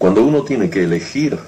Cuando uno tiene que elegir,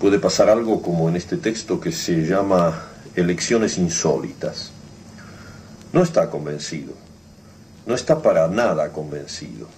puede pasar algo como en este texto que se llama Elecciones insólitas. No está convencido, no está para nada convencido.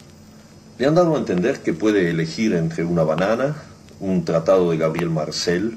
Le han dado a entender que puede elegir entre una banana, un tratado de Gabriel Marcel,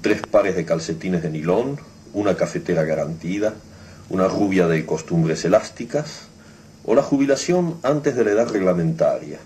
tres pares de calcetines de nilón, una cafetera garantida, una rubia de costumbres elásticas, o la jubilación antes de la edad reglamentaria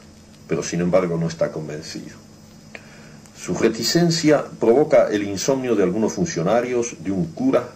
pero sin embargo no está convencido. Su reticencia provoca el insomnio de algunos funcionarios, de un cura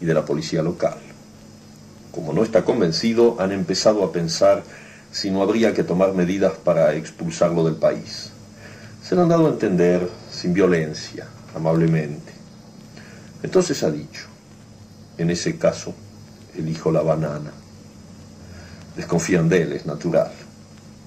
y de la policía local. Como no está convencido, han empezado a pensar si no habría que tomar medidas para expulsarlo del país. Se lo han dado a entender sin violencia, amablemente. Entonces ha dicho, en ese caso, elijo la banana. Desconfían de él, es natural.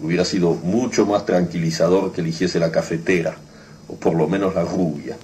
Hubiera sido mucho más tranquilizador que eligiese la cafetera, o por lo menos la rubia.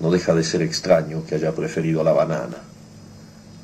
No deja de ser extraño que haya preferido la banana.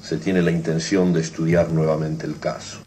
Se tiene la intención de estudiar nuevamente el caso.